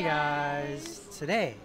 Hey guys, today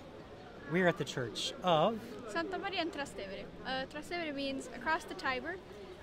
we're at the church of Santa Maria in Trastevere. Uh, Trastevere means across the Tiber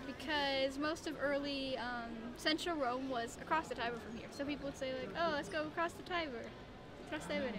because most of early um, central Rome was across the Tiber from here. So people would say like, oh, let's go across the Tiber. Trastevere.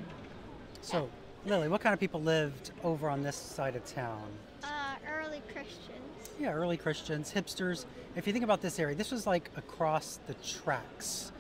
So, Lily, what kind of people lived over on this side of town? Uh, early Christians. Yeah, early Christians, hipsters. If you think about this area, this was like across the tracks.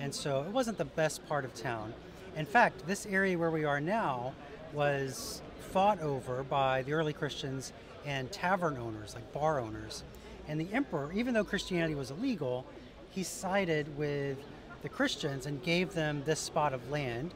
And so it wasn't the best part of town. In fact, this area where we are now was fought over by the early Christians and tavern owners, like bar owners. And the emperor, even though Christianity was illegal, he sided with the Christians and gave them this spot of land.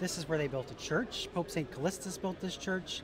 This is where they built a church. Pope St. Callistus built this church.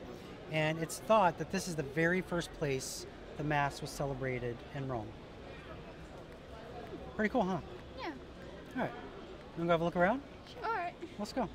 And it's thought that this is the very first place the Mass was celebrated in Rome. Pretty cool, huh? Yeah. All right. You want to go have a look around? All right. Let's go.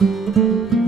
Can I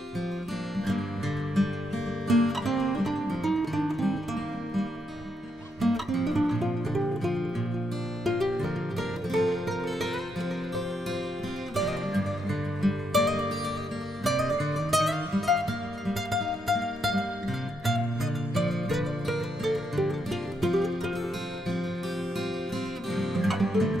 swap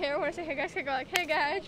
when I say hey guys? Can I go like, hey guys?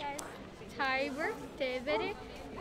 Tiber, Tevere,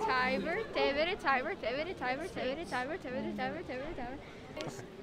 Tiber, Tevere, Tiber, Tevere, Tiber, Tevere, Tiber, Tevere, Tiber, Tiber, Tiber, Tiber.